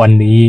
วันนี้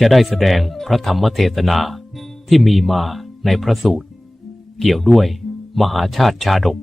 จะได้แสดงพระธรรมเทศนาที่มีมาในพระสูตร เกี่ยวด้วยมหาชาติชาดก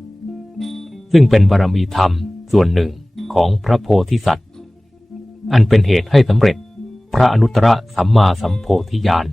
ซึ่งเป็นบารมีธรรมส่วนหนึ่งของพระโพธิสัตว์ อันเป็นเหตุให้สำเร็จพระอนุตตรสัมมาสัมโพธิญาณ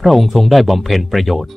พระองค์ทรงได้บำเพ็ญประโยชน์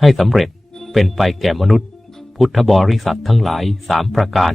ให้สำเร็จเป็นไปแก่มนุษย์ พุทธบริษัททั้งหลายสามประการ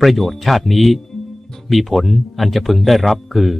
ประโยชน์ชาตินี้ มีผลอันจะพึงได้รับคือ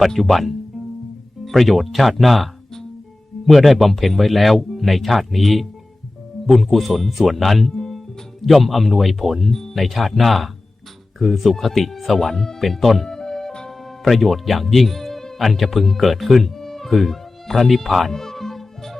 ปัจจุบัน ประโยชน์ชาติหน้า เมื่อได้บำเพ็ญไว้แล้วในชาตินี้ บุญกุศลส่วนนั้น ย่อมอำนวยผลในชาติหน้า คือสุขติสวรรค์เป็นต้น ประโยชน์อย่างยิ่งอันจะพึงเกิดขึ้น คือพระนิพพาน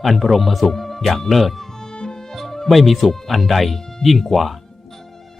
อันบรมสุขอย่างเลิศ ไม่มีสุขอันใดยิ่งกว่า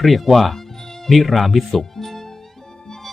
เรียกว่า นิรามิตสุข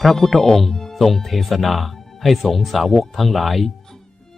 พระพุทธองค์ทรงเทศนาให้สงฆ์สาวกทั้งหลาย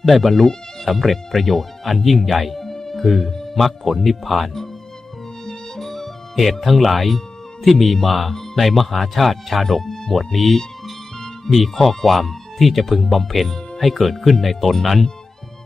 ได้บรรลุสำเร็จประโยชน์อันยิ่งใหญ่ คือมรรคผลนิพพาน เหตุทั้งหลายที่มีมาในมหาชาติชาดกหมวดนี้ มีข้อความที่จะพึงบำเพ็ญให้เกิดขึ้นในตนนั้น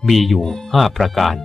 มีอยู่ห้าประการ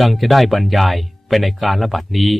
ดังจะได้บรรยายไปในการระบัดนี้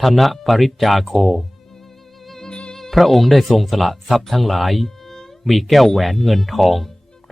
ธนปริจจาโค พระองค์ได้ทรงสละทรัพย์ทั้งหลาย มีแก้วแหวนเงินทอง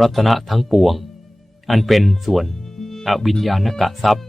รัตนะทั้งปวง อันเป็นส่วนอวิญญาณกะทรัพย์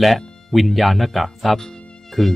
และวิญญาณกะทรัพย์ คือ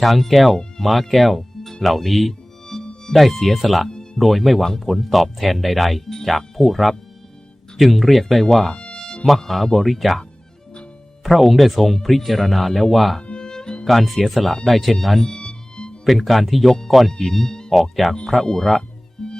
ช้างแก้ว ม้าแก้ว เหล่านี้ ได้เสียสละโดยไม่หวังผลตอบแทนใด ๆ จากผู้รับ จึงเรียกได้ว่า มหาบริจาค พระองค์ได้ทรงพิจารณาแล้วว่า การเสียสละได้เช่นนั้น เป็นการที่ยกก้อนหินออกจากพระอุระ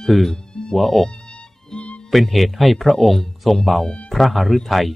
คือหัวอก เป็นเหตุให้พระองค์ทรงเบาพระหฤทัย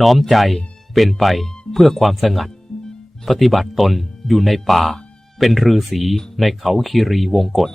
น้อมใจเป็นไปเพื่อความสงัด ปฏิบัติตนอยู่ในป่า เป็นฤาษีในเขาคีรีวงกฏ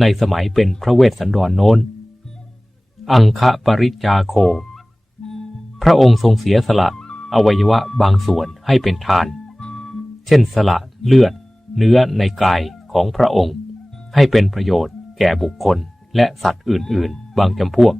ในสมัยเป็นพระเวสสันดรโน้น อังคะปริจาโค พระองค์ทรงเสียสละอวัยวะบางส่วนให้เป็นทาน เช่นสละเลือด เนื้อในกายของพระองค์ ให้เป็นประโยชน์แก่บุคคลและสัตว์อื่น ๆ บางจำพวก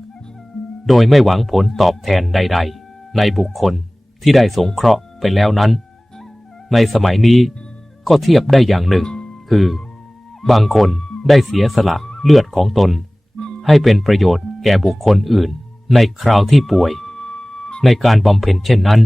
โดยไม่หวังผลตอบแทนใด ๆ ในบุคคลที่ได้สงเคราะห์ไปแล้วนั้น ในสมัยนี้ก็เทียบได้อย่างหนึ่ง คือ บางคนได้เสียสละเลือดของตน ให้เป็นประโยชน์แก่บุคคลอื่น ในคราวที่ป่วย ในการบำเพ็ญเช่นนั้น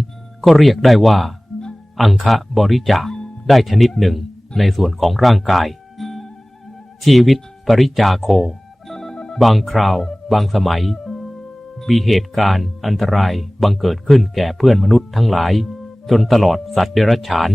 ก็เรียกได้ว่า อังคะบริจาคได้ชนิดหนึ่ง ในส่วนของร่างกาย ชีวิตปริจาโค บางคราว บางสมัย มีเหตุการณ์ อันตรายบังเกิดขึ้นแก่เพื่อนมนุษย์ทั้งหลาย จนตลอดสัตว์เดรัจฉาน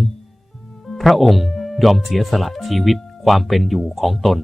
พระองค์ยอมเสียสละชีวิตความเป็นอยู่ของตน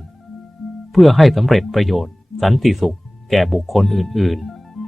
เพื่อให้สำเร็จประโยชน์สันติสุขแก่บุคคลอื่น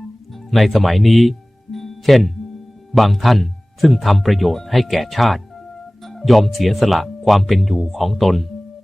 ๆ ในสมัยนี้ เช่น บางท่านซึ่งทำประโยชน์ให้แก่ชาติ ยอมเสียสละ ความเป็นอยู่ของตน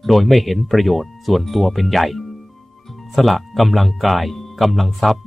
โดยไม่เห็นประโยชน์ส่วนตัวเป็นใหญ่ สละกำลังกายกำลังทรัพย์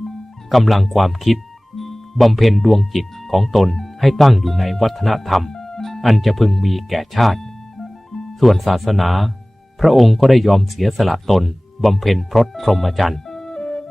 กำลังความคิดบำเพ็ญดวงจิตของตนให้ตั้งอยู่ในวัฒนธรรม อันจะพึงมีแก่ชาติ ส่วนศาสนา พระองค์ก็ได้ยอมเสียสละตนบำเพ็ญพรตพรหมจรรย์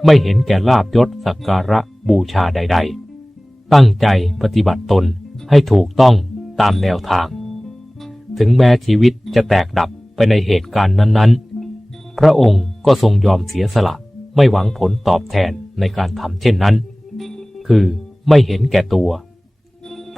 ไม่เห็นแก่ลาบยศสักการะบูชาใด ๆ ตั้งใจปฏิบัติตนให้ถูกต้องตามแนวทาง ถึงแม้ชีวิตจะแตกดับไปในเหตุการณ์นั้นๆ พระองค์ก็ทรงยอมเสียสละไม่หวังผลตอบแทนในการทำเช่นนั้น คือไม่เห็นแก่ตัว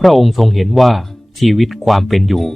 พระองค์ทรงเห็นว่าชีวิตความเป็นอยู่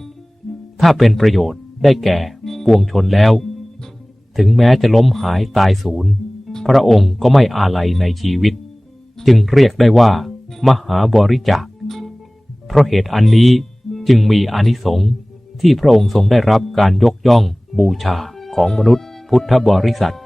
ถ้าเป็นประโยชน์ได้แก่ปวงชนแล้ว ถึงแม้จะล้มหายตายสูญ พระองค์ก็ไม่อาลัยในชีวิต จึงเรียกได้ว่า มหาบริจาค เพราะเหตุอันนี้จึงมีอนิสงส์ ที่พระองค์ทรงได้รับการยกย่อง บูชาของมนุษย์ พุทธบริษัท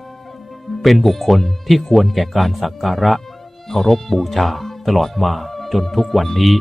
เป็นบุคคลที่ควรแก่การสักการะเคารพบบูชาตลอดมาจนทุกวันนี้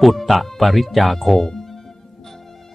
ปุตตะปริจาโค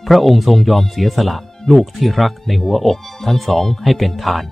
พระองค์ทรงยอมเสียสละลูกที่รักในหัวอกทั้งสองให้เป็นทาน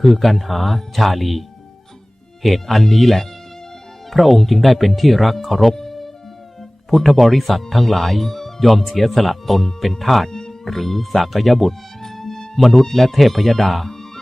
คือกันหาชาลี เหตุอันนี้แหละ พระองค์จึงได้เป็นที่รักเคารพ พุทธบริษัททั้งหลาย ยอมเสียสละตนเป็นทาสหรือสากยบุตร มนุษย์และเทพยดา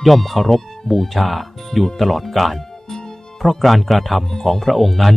ย่อมเคารพบูชาอยู่ตลอดกาลเพราะการกระทำของพระองค์นั้น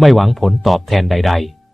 ไม่หวังผลตอบแทนใด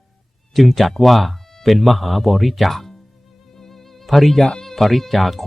ๆ จึงจัดว่าเป็นมหาบริจาคภริยะปริจาโค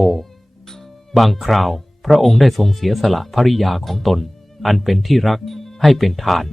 บางคราวพระองค์ได้ทรงเสียสละภริยาของตนอันเป็นที่รักให้เป็นทาน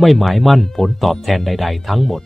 ไม่หมายมั่นผลตอบแทนใด ๆ ทั้งหมด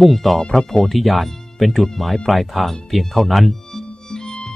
มุ่งต่อพระโพธิญาณเป็นจุดหมายปลายทางเพียงเท่านั้น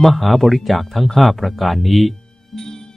มหาบริจาคทั้งห้าประการนี้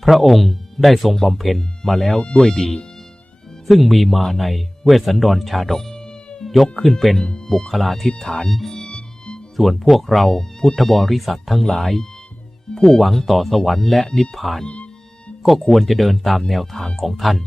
พระองค์ได้ทรงบำเพ็ญมาแล้วด้วยดี ซึ่งมีมาในเวสสันดรชาดก ยกขึ้นเป็นบุคลาธิฐาน ส่วนพวกเราพุทธบริษัททั้งหลาย ผู้หวังต่อสวรรค์และนิพพาน ก็ควรจะเดินตามแนวทางของท่าน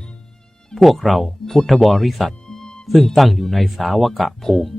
พวกเราพุทธบริษัทซึ่งตั้งอยู่ในสาวกะภูมิ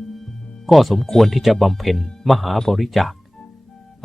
ก็สมควรที่จะบำเพ็ญมหาบริจาค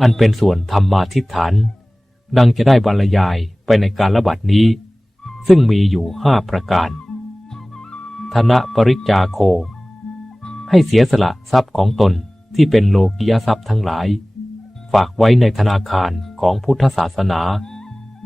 อันเป็นส่วนธรรมาทิฏฐาน ดังจะได้บรรยายไปในการระบัดนี้ ซึ่งมีอยู่ห้าประการ ธนปริจาโค ให้เสียสละทรัพย์ของตนที่เป็นโลกิยทรัพย์ทั้งหลาย ฝากไว้ในธนาคารของพุทธศาสนา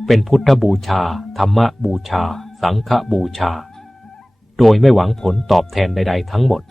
เป็นพุทธบูชา ธรรมบูชา สังฆบูชา โดยไม่หวังผลตอบแทนใด ๆ ทั้งหมด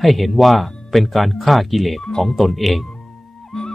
ให้เห็นว่า เป็นการฆ่ากิเลสของตนเอง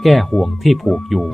แก้ห่วงที่ผูกอยู่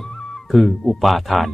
คืออุปาทาน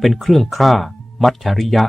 เป็นเครื่องฆ่า มัจฉริยะ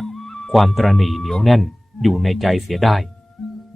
ความตรณีเหนียวแน่นอยู่ในใจเสียได้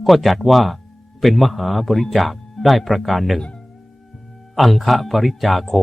ก็จัดว่าเป็นมหาบริจาคได้ประการหนึ่ง อังคะปริจาโค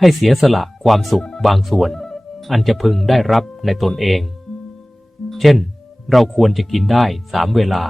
ให้เสียสละความสุขบางส่วน อันจะพึงได้รับในตนเอง เช่น เราควรจะกินได้สามเวลา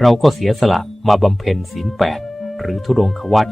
เราก็เสียสละมาบำเพ็ญศีลแปดหรือทุดงควัต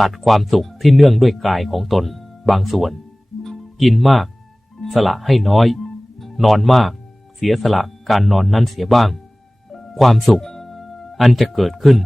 ตัดความสุขที่เนื่องด้วยกายของตนบางส่วน กินมาก สละให้น้อย นอนมาก เสียสละการนอนนั้นเสียบ้าง ความสุข อันจะเกิดขึ้น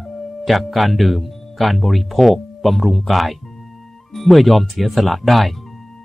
จากการดื่ม การบริโภคบำรุงกาย เมื่อยอมเสียสละได้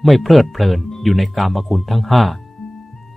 ไม่เพลิดเพลินอยู่ในกามคุณทั้งห้า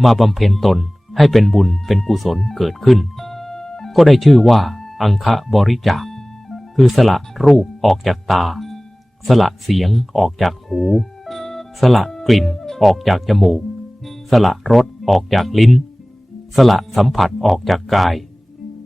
มาบำเพ็ญตนให้เป็นบุญเป็นกุศลเกิดขึ้น ก็ได้ชื่อว่า อังคะบริจาค คือสละรูปออกจากตา สละเสียงออกจากหู สละกลิ่นออกจากจมูก สละรสออกจากลิ้น สละสัมผัสออกจากกาย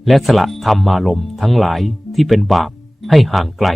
และสละธรรมารมณ์ทั้งหลายที่เป็นบาปให้ห่างไกล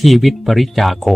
ชีวิตปริจาโค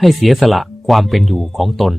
ให้เสียสละความเป็นอยู่ของตน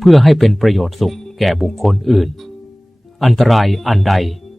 เพื่อให้เป็นประโยชน์สุขแก่บุคคลอื่น อันตรายอันใด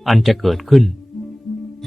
อันจะเกิดขึ้น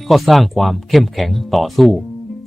ก็สร้างความเข้มแข็งต่อสู้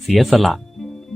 เสียสละ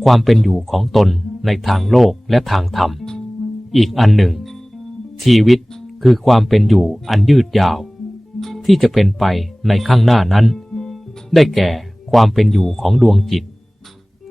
ความเป็นอยู่ของตนในทางโลกและทางธรรม อีกอันหนึ่ง ชีวิตคือความเป็นอยู่อันยืดยาว ที่จะเป็นไปในข้างหน้านั้น ได้แก่ความเป็นอยู่ของดวงจิต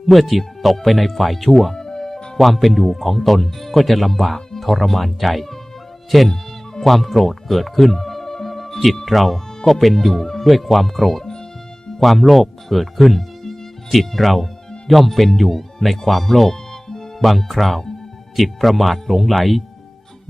เมื่อจิตตกไปในฝ่ายชั่ว ความเป็นอยู่ของตนก็จะลำบากทรมานใจ เช่น ความโกรธเกิดขึ้น จิตเรา ก็เป็นอยู่ด้วยความโกรธ ความโลภเกิดขึ้น จิตเราย่อมเป็นอยู่ในความโลภบางคราว จิตประมาทหลงไหล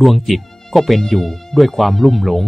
ดวงจิตก็เป็นอยู่ด้วยความลุ่มหลง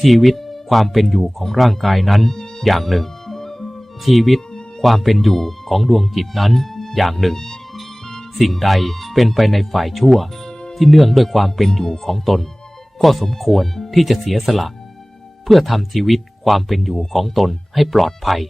ชีวิตความเป็นอยู่ของร่างกายนั้นอย่างหนึ่ง ชีวิตความเป็นอยู่ของดวงจิตนั้นอย่างหนึ่ง สิ่งใดเป็นไปในฝ่ายชั่วที่เนื่องด้วยความเป็นอยู่ของตน ก็สมควรที่จะเสียสละ เพื่อทำชีวิตความเป็นอยู่ของตนให้ปลอดภัย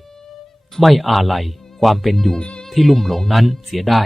ไม่อาลัยความเป็นอยู่ที่ลุ่มหลงนั้นเสียได้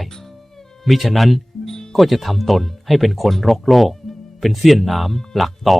มิฉะนั้นก็จะทำตนให้เป็นคนรกโลก เป็นเสี้ยนน้ำหลักต่อ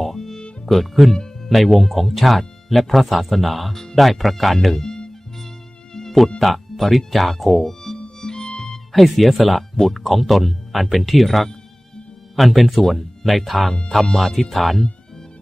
เกิดขึ้นในวงของชาติและพระศาสนาได้ประการหนึ่ง ปุตตะปริจจาโค ให้เสียสละบุตรของตนอันเป็นที่รัก อันเป็นส่วนในทางธรรมาทิฏฐาน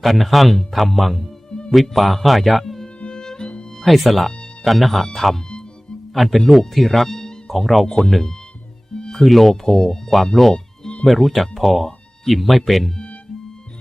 กันหั่งธรรมัง วิปปาห้ายะ ให้สละกันนหะธรรม อันเป็นลูกที่รักของเราคนหนึ่ง คือโลโภความโลภไม่รู้จักพอ อิ่มไม่เป็น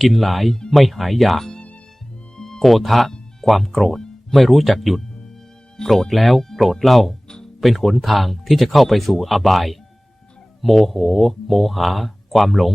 กินหลายไม่หายอยาก โกทะ ความโกรธไม่รู้จักหยุด โกรธแล้วโกรธเล่า เป็นหนทางที่จะเข้าไปสู่อบาย โมโห โมหา ความหลง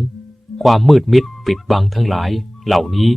ความมืดมิดปิดบังทั้งหลายเหล่านี้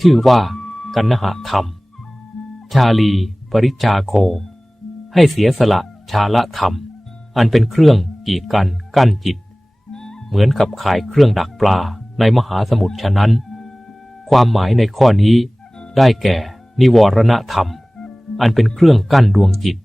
ชื่อว่า กันนหะธรรม ชาลีปริจาโค ให้เสียสละชาละธรรม อันเป็นเครื่องกีดกันกั้นจิต เหมือนกับขายเครื่องดักปลาในมหาสมุทรฉะนั้น ความหมายในข้อนี้ได้แก่ นิวรณธรรม อันเป็นเครื่องกั้นดวงจิต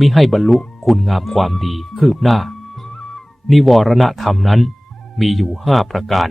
มิให้บรรลุคุณงามความดีคืบหน้า นิวรณธรรมนั้นมีอยู่ห้าประการ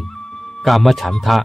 1. กามฉันทะ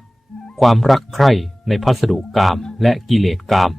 ความรักใคร่ในพัสดุกามและกิเลสกาม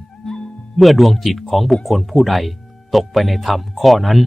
เมื่อดวงจิตของบุคคลผู้ใดตกไปในธรรมข้อนั้น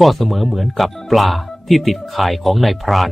ก็เสมอเหมือนกับปลาที่ติดข่ายของนายพราน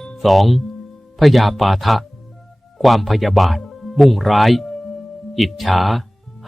2. พยาปาทะ ความพยาบาท มุ่งร้าย อิจฉา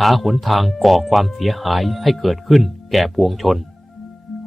หาหนทางก่อความเสียหายให้เกิดขึ้นแก่ปวงชน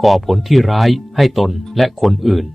ก่อผลที่ร้ายให้ตนและคนอื่น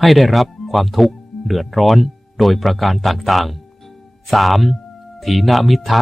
ให้ได้รับความทุกข์เดือดร้อน โดยประการต่างๆ 3. ถีนามิทะ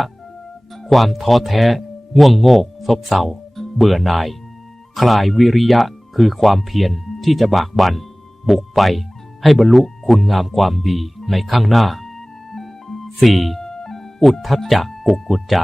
ความท้อแท้ ง่วงโงก ซบเซา เบื่อหน่าย คลายวิริยะคือความเพียรที่จะบากบัน่นบุกไปให้บรรลุคุณงามความดีในข้างหน้า 4. อุทธัจจะกุกกุจจะ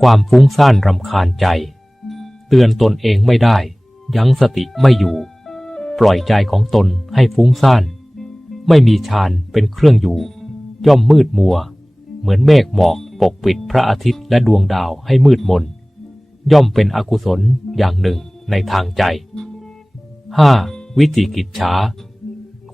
ความฟุ้งซ่านรำคาญใจ เตือนตนเองไม่ได้ ยั้งสติไม่อยู่ ปล่อยใจของตนให้ฟุ้งซ่าน ไม่มีฌานเป็นเครื่องอยู่ ย่อมมืดมัว เหมือนเมฆหมอกปกปิดพระอาทิตย์และดวงดาวให้มืดมน ย่อมเป็นอกุศลอย่างหนึ่งในทางใจ 5. วิจิกิจฉา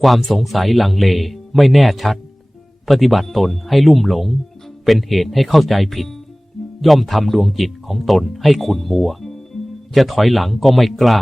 ความสงสัยลังเลไม่แน่ชัด ปฏิบัติตนให้ลุ่มหลง เป็นเหตุให้เข้าใจผิด ย่อมทำดวงจิตของตนให้ขุ่นมัว จะถอยหลังก็ไม่กล้า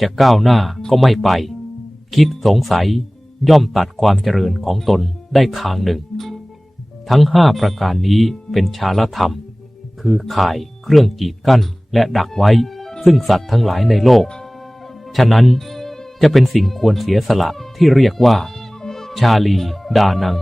จะก้าวหน้าก็ไม่ไป คิดสงสัย ย่อมตัดความเจริญของตนได้ทางหนึ่ง ทั้งห้าประการนี้เป็นชาลธรรม คือข่ายเครื่องกีดกั้นและดักไว้ ซึ่งสัตว์ทั้งหลายในโลก ฉะนั้นจะเป็นสิ่งควรเสียสละที่เรียกว่า ชาลี ดานัง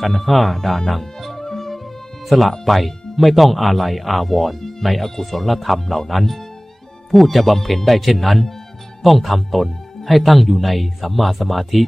กันห้าดานัง สละไปไม่ต้องอาลัยอาวรณ์ในอกุศลธรรมเหล่านั้น ผู้จะบำเพ็ญได้เช่นนั้น ต้องทำตนให้ตั้งอยู่ในสัมมาสมาธิ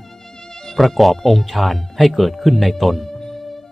ประกอบองค์ฌานให้เกิดขึ้นในตน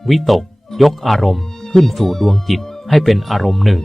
วิตก ยกอารมณ์ขึ้นสู่ดวงจิตให้เป็นอารมณ์หนึ่ง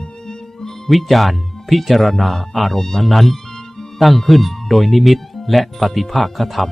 วิจารณ์พิจารณาอารมณ์นั้นๆ ตั้งขึ้นโดยนิมิตและปฏิภาคธรรม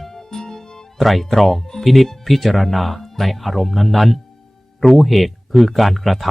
ไตรตรองพินิษพิจารณาในอารมณ์นั้นๆ รู้เหตุคือการกระท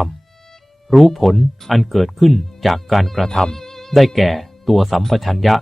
ำรู้ผลอันเกิดขึ้นจากการกระทำได้แก่ตัวสัมปชัญญะ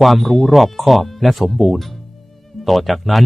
ความรู้รอบคอบและสมบูรณ์ ต่อจากนั้น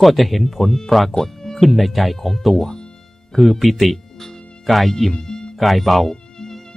ก็จะเห็นผลปรากฏขึ้นในใจของตัว คือปิติ กายอิ่ม กายเบา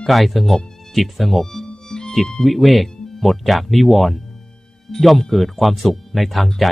กายสงบ จิตสงบ จิตวิเวก หมดจากนิวรณ์ย่อมเกิดความสุขในทางใจ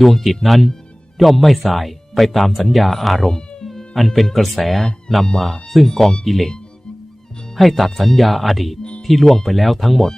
ดวงจิตนั้นย่อมไม่สายไปตามสัญญาอารมณ์ อันเป็นกระแสนำมาซึ่งกองกิเลส ให้ตัดสัญญาอาดีตที่ล่วงไปแล้วทั้งหมด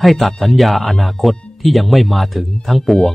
ให้ตัดสัญญาอนาคตที่ยังไม่มาถึงทั้งปวง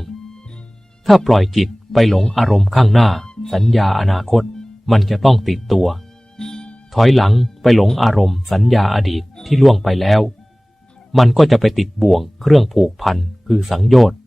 ถ้าปล่อยจิตไปหลงอารมณ์ข้างหน้า สัญญาอนาคต มันจะต้องติดตัว ถอยหลังไปหลงอารมณ์ สัญญาอดีตที่ล่วงไปแล้ว มันก็จะไปติดบ่วงเครื่องผูกพันคือสังโยชน์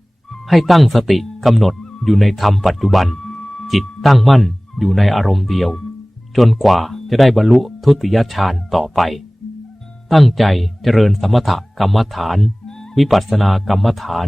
ให้ตั้งสติกำหนดอยู่ในธรรมปัจจุบัน จิตตั้งมั่นอยู่ในอารมณ์เดียว จนกว่าจะได้บรรลุทุติยฌานต่อไป ตั้งใจเจริญสมถกรรมฐาน วิปัสสนากรรมฐาน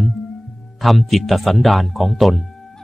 ทำจิตสันดานของตน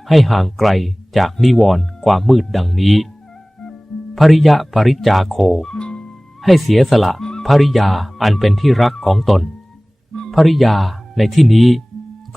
ให้ห่างไกลจากนิวรณ์ความมืดดังนี้ ภริยะปริจาโค ให้เสียสละภริยาอันเป็นที่รักของตน ภริยาในที่นี้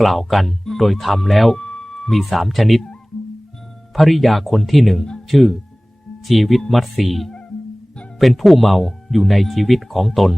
กล่าวกันโดยธรรมแล้ว มีสามชนิด ภริยาคนที่หนึ่งชื่อ ชีวิตมัตสีเป็นผู้เมาอยู่ในชีวิตของตน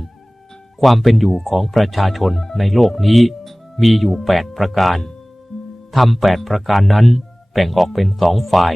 ความเป็นอยู่ของประชาชนในโลกนี้มีอยู่แปดประการ ทำแปดประการนั้นแบ่งออกเป็นสองฝ่าย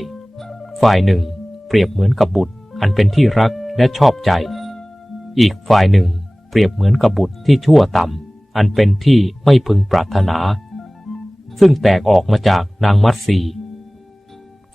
ฝ่ายหนึ่ง เปรียบเหมือนกับบุตรอันเป็นที่รักและชอบใจ อีกฝ่ายหนึ่ง เปรียบเหมือนกับบุตรที่ชั่วต่ำอันเป็นที่ไม่พึงปรารถนา ซึ่งแตกออกมาจากนางมัตสี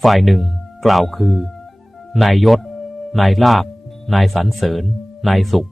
ฝ่ายหนึ่งกล่าวคือ นายยศ นายลาบ นายสรรเสริญ นายสุข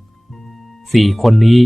สี่คนนี้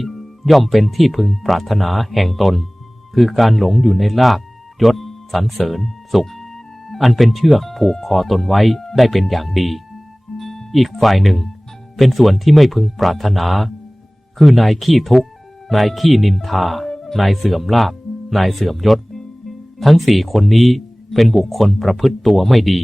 ย่อมเป็นที่พึงปรารถนาแห่งตน คือการหลงอยู่ในลาบ สรรเสริญ สุข อันเป็นเชือกผูกคอตนไว้ได้เป็นอย่างดี อีกฝ่ายหนึ่ง เป็นส่วนที่ไม่พึงปรารถนา คือนายขี้ทุกข์ นายขี้นินทา นายเสื่อมลาบ นายเสื่อมยศ ทั้งสี่คนนี้เป็นบุคคลประพฤติตัวไม่ดี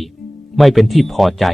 ไม่เป็นที่พอใจ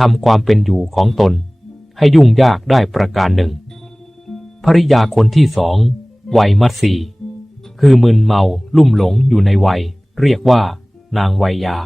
ทำความเป็นอยู่ของตน ให้ยุ่งยากได้ประการหนึ่งภริยาคนที่สองวัยมัตสี คือมึนเมาลุ่มหลงอยู่ในวัย เรียกว่า นางวัยยา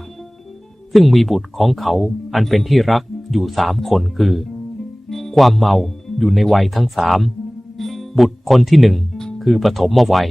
ซึ่งมีบุตรของเขาอันเป็นที่รักอยู่สามคนคือ ความเมาอยู่ในวัยทั้งสามบุตรคนที่หนึ่งคือปฐมวัย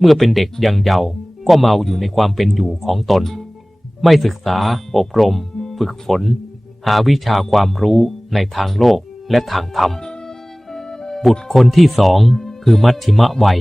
เมื่อเป็นเด็กยังเยาว์ก็เมาอยู่ในความเป็นอยู่ของตน ไม่ศึกษา อบรม ฝึกฝน หาวิชาความรู้ในทางโลกและทางธรรม บุตรคนที่สองคือมัชชิมะวัย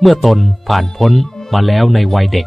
เมื่อตนผ่านพ้นมาแล้วในวัยเด็ก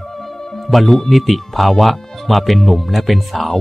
บรรลุนิติภาวะมาเป็นหนุ่มและเป็นสาว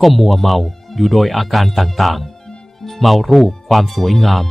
ก็มัวเมาอยู่โดยอาการต่างๆ เมารูปความสวยงาม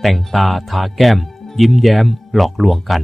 แต่งตาทาแก้ม ยิ้มแย้มหลอกลวงกัน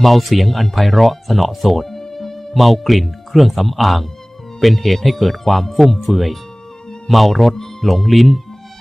เมาเสียงอันไพเราะสนอโสด เมากลิ่นเครื่องสำอาง เป็นเหตุให้เกิดความฟุ่มเฟือย เมารสหลงลิ้น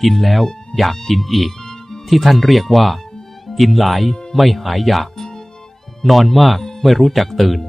กินแล้วอยากกินอีก ที่ท่านเรียกว่า กินหลายไม่หายอยาก นอนมากไม่รู้จักตื่น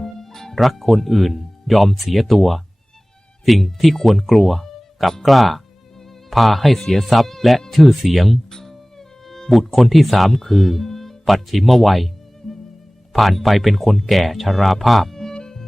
รักคนอื่นยอมเสียตัว สิ่งที่ควรกลัวกับกล้า พาให้เสียทรัพย์และชื่อเสียง บุตรคนที่สามคือ ปัจฉิมวัย ผ่านไปเป็นคนแก่ชราภาพ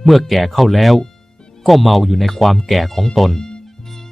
เมื่อแก่เข้าแล้ว ก็เมาอยู่ในความแก่ของตน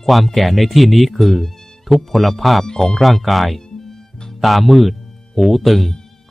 ความแก่ในที่นี้คือ ทุกพลภาพของร่างกาย ตามืด หูตึง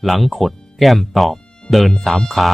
หลังขด แก้มตอบ เดินสามขา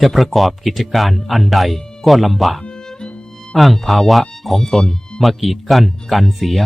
จะประกอบกิจการอันใดก็ลำบาก อ้างภาวะของตนมากีดกั้นกันเสีย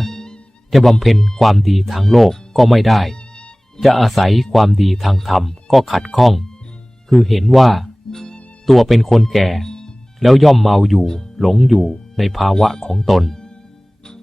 จะบำเพ็ญความดีทางโลกก็ไม่ได้ จะอาศัยความดีทางธรรมก็ขัดข้อง คือเห็นว่า ตัวเป็นคนแก่ แล้วย่อมเมาอยู่หลงอยู่ในภาวะของตน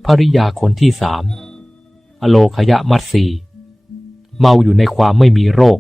ภริยาคนที่สาม อโลคยะมัตสี เมาอยู่ในความไม่มีโรค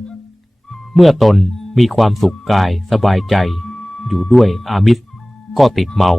เมื่อตนมีความสุขกายสบายใจ อยู่ด้วยอามิสก็ติดเมา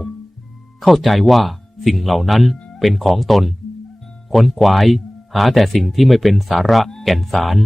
เข้าใจว่าสิ่งเหล่านั้นเป็นของตนค้นขวายหาแต่สิ่งที่ไม่เป็นสาระแก่นสาร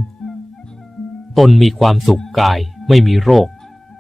ตนมีความสุขกายไม่มีโรค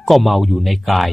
ก็เมาอยู่ในกาย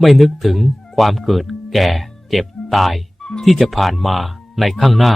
ไม่นึกถึงความเกิดแก่ เจ็บตายที่จะผ่านมาในข้างหน้า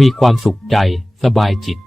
มีความสุขใจสบายจิต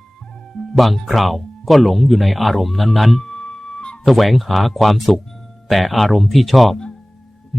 บางคราวก็หลงอยู่ในอารมณ์นั้นๆ แสวงหาความสุข แต่อารมณ์ที่ชอบ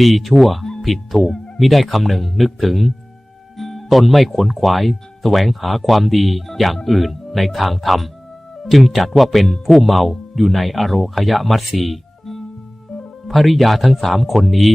ดีชั่ว ผิดถูกมิได้คำหนึ่งนึกถึง ตนไม่ขวนขวาย แสวงหาความดีอย่างอื่นในทางธรรม จึงจัดว่าเป็นผู้เมาอยู่ในอโรคยมัตสีภริยาทั้งสามคนนี้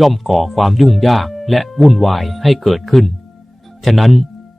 ย่อมก่อความยุ่งยากและวุ่นวายให้เกิดขึ้น ฉะนั้น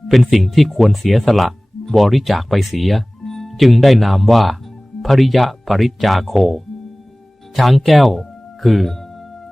เป็นสิ่งที่ควรเสียสละ บริจาคไปเสีย จึงได้นามว่า ภริยะปริจาโค ช้างแก้ว คือ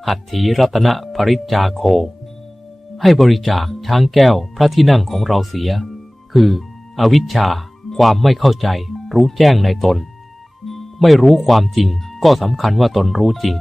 หัตถีรัตนปริจาโค ให้บริจาคช้างแก้วพระที่นั่งของเราเสีย คือ อวิชชา ความไม่เข้าใจ รู้แจ้งในตน ไม่รู้ความจริงก็สำคัญว่าตนรู้จริง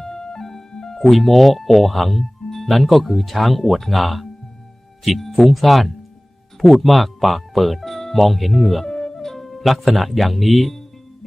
คุยโมโอหัง นั้นก็คือช้างอวดงา จิตฟุ้งซ่าน พูดมากปากเปิด มองเห็นเหงือก ลักษณะอย่างนี้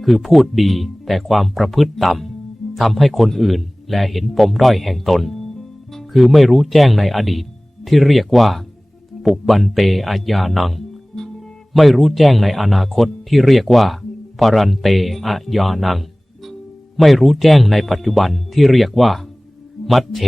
คือพูดดีแต่ความประพฤติต่ำทำให้คนอื่นแลเห็นปมด้อยแห่งตน คือไม่รู้แจ้งในอดีตที่เรียกว่า ปุบบันเตอาญานัง ไม่รู้แจ้งในอนาคตที่เรียกว่า ปรันเตอาญานัง ไม่รู้แจ้งในปัจจุบันที่เรียกว่า มัชเช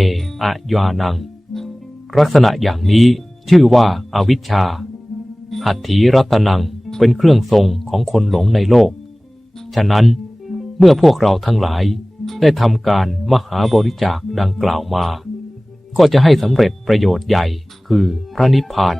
อาญานัง ลักษณะอย่างนี้ชื่อว่าอาวิชชา หัตถีรัตนังเป็นเครื่องทรงของคนหลงในโลก ฉะนั้นเมื่อพวกเราทั้งหลายได้ทำการมหาบริจาคดังกล่าวมา ก็จะให้สำเร็จประโยชน์ใหญ่คือพระนิพพาน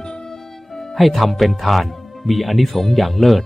ให้ทำเป็นทานมีอนิสงส์อย่างเลิศ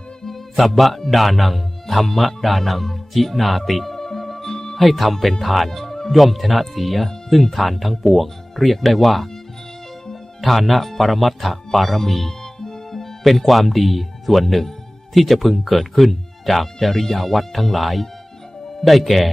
สับบะดานัง ธรรมดานัง จินาติ ให้ทำเป็นทานย่อมชนะเสียซึ่งทานทั้งปวงเรียกได้ว่า ทานะปรมัตถปารมี เป็นความดีส่วนหนึ่งที่จะพึงเกิดขึ้นจากจริยาวัดทั้งหลาย ได้แก่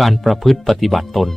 การประพฤติปฏิบัติตน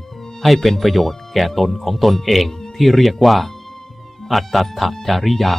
ให้เป็นประโยชน์แก่ตนของตนเองที่เรียกว่า อัตตถจาริยา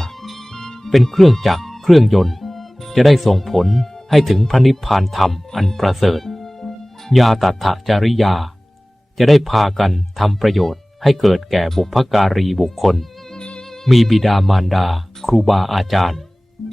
เป็นเครื่องจักรเครื่องยนต์ จะได้ส่งผลให้ถึงพระนิพพานธรรมอันประเสริฐ ยาตัถจริยา จะได้พากันทำประโยชน์ให้เกิดแก่บุพการีบุคคล มีบิดามารดา ครูบาอาจารย์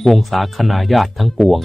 วงศาคณาญาติทั้งปวง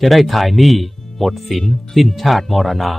จะได้ถ่ายหนี้หมดสินสิ้นชาติมรณา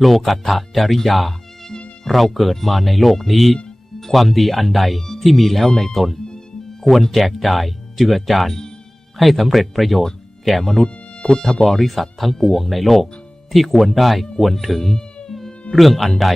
โลกัตถจริยา เราเกิดมาในโลกนี้ ความดีอันใดที่มีแล้วในตน ควรแจกจ่ายเจือจาน ให้สำเร็จประโยชน์แก่มนุษย์ พุทธบริษัททั้งปวงในโลกที่ควรได้ควรถึง เรื่องอันใด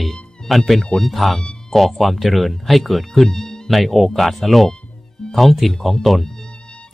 อันเป็นหนทางก่อความเจริญให้เกิดขึ้น ในโอกาสโลก ท้องถิ่นของตน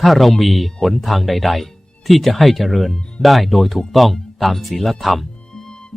ถ้าเรามีหนทางใด ๆ ที่จะให้เจริญได้โดยถูกต้องตามศีลธรรม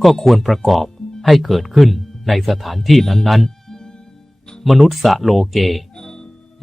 ก็ควรประกอบให้เกิดขึ้นในสถานที่นั้นๆ มนุษย์สะโลเก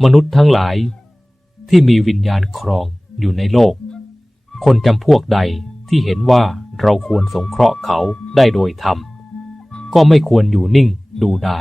มนุษย์ทั้งหลาย ที่มีวิญญาณครองอยู่ในโลก คนจำพวกใดที่เห็นว่าเราควรสงเคราะห์เขาได้โดยธรรม ก็ไม่ควรอยู่นิ่งดูได้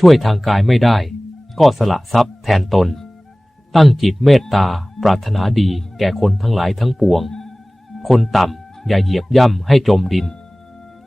ช่วยทางกายไม่ได้ ก็สละทรัพย์แทนตน ตั้งจิตเมตตาปรารถนาดีแก่คนทั้งหลายทั้งปวง คนต่ำอย่าเหยียบย่ำให้จมดิน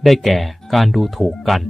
ได้แก่การดูถูกกัน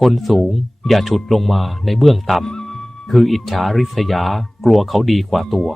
คนสูงอย่าฉุดลงมาในเบื้องต่ำ คืออิจฉาริษยากลัวเขาดีกว่าตัว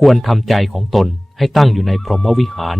ควรทำใจของตนให้ตั้งอยู่ในพรหมวิหาร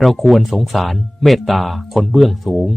เราควรสงสารเมตตาคนเบื้องสูง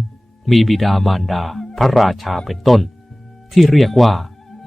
มีบิดามารดาพระราชาเป็นต้น ที่เรียกว่า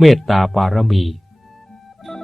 เมตตาปารมี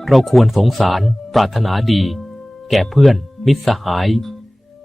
เราควรสงสารปรารถนาดี แก่เพื่อนมิตรสหาย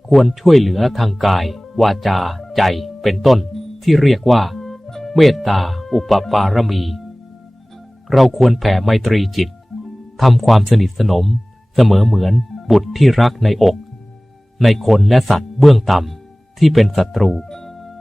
ควรช่วยเหลือทางกาย วาจา ใจเป็นต้นที่เรียกว่า เมตตาอุปปารมี เราควรแผ่ไมตรีจิตทำความสนิทสนม เสมอเหมือนบุตรที่รักในอก ในคนและสัตว์เบื้องต่ำที่เป็นศัตรู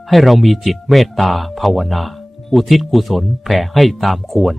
ให้เรามีจิตเมตตาภาวนา อุทิศกุศลแผ่ให้ตามควร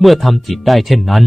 เมื่อทำจิตได้เช่นนั้น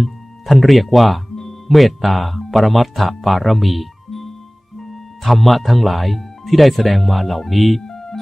ท่านเรียกว่า เมตตาปรมัตถปารมี ธรรมะทั้งหลายที่ได้แสดงมาเหล่านี้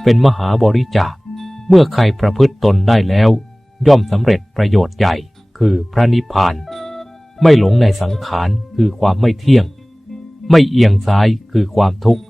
เป็นมหาบริจาค เมื่อใครประพฤติตนได้แล้ว ย่อมสำเร็จประโยชน์ใหญ่คือพระนิพพาน ไม่หลงในสังขารคือความไม่เที่ยง ไม่เอียงซ้ายคือความทุกข์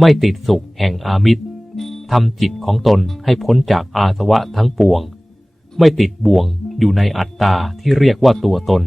ไม่ติดสุขแห่งอามิตรทำจิตของตนให้พ้นจากอาสวะทั้งปวง ไม่ติดบ่วงอยู่ในอัตตาที่เรียกว่าตัวตน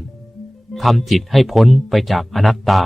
ทำจิตให้พ้นไปจากอนัตตา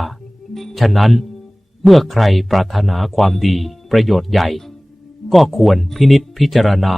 ฉะนั้นเมื่อใครปรารถนาความดีประโยชน์ใหญ่ ก็ควรพินิษพิจารณา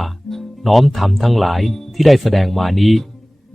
น้อมทำทั้งหลายที่ได้แสดงมานี้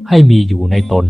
ให้มีอยู่ในตน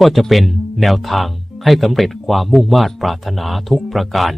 ก็จะเป็นแนวทางให้สำเร็จความมุ่งมา่ปรารถนาทุกประการ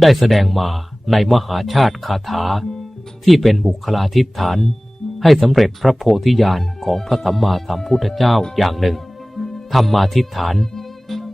ได้แสดงมาในมหาชาติคาถาที่เป็นบุคลาธิฐาน ให้สำเร็จพระโพธิญาณของพระสัมมาสัมพุทธเจ้าอย่างหนึ่ง ธรรมาทิฏฐาน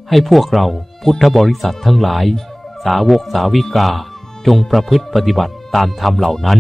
ให้พวกเราพุทธบริษัททั้งหลาย สาวกสาวิกาจงประพฤติปฏิบัติตามธรรมเหล่านั้น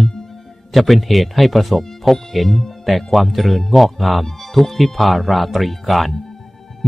จะเป็นเหตุให้ประสบพบเห็นแต่ความเจริญงอกงามทุกทิพาราตรีการ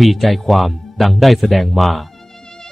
มีใจความดังได้แสดงมา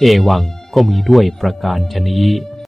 เอวังก็มีด้วยประการชนี้